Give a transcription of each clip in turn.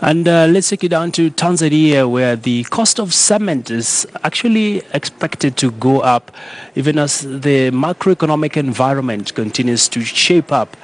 And uh, let's take it down to Tanzania, where the cost of cement is actually expected to go up, even as the macroeconomic environment continues to shape up.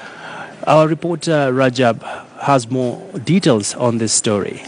Our reporter Rajab has more details on this story.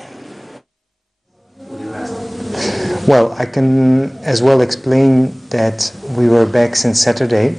Well, I can as well explain that we were back since Saturday.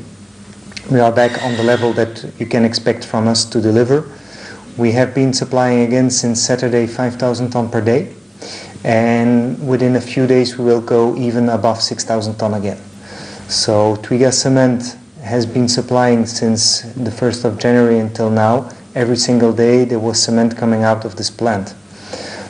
We are back on the level that you can expect from us to deliver. We have been supplying again since Saturday 5,000 ton per day, and within a few days we will go even above 6,000 ton again. So Twiga Cement has been supplying since the 1st of January until now. Every single day there was cement coming out of this plant.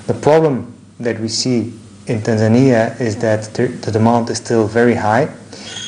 The problem that we see in Tanzania is that the demand is still very high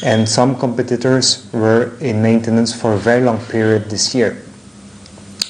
and some competitors were in maintenance for a very long period this year.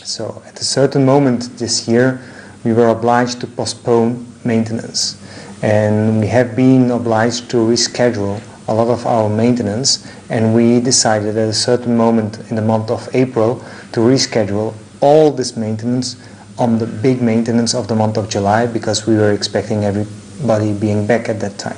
So at a certain moment this year, we were obliged to postpone maintenance. And we have been obliged to reschedule a lot of our maintenance. And we decided at a certain moment in the month of April to reschedule all this maintenance on the big maintenance of the month of July because we were expecting everybody being back at that time.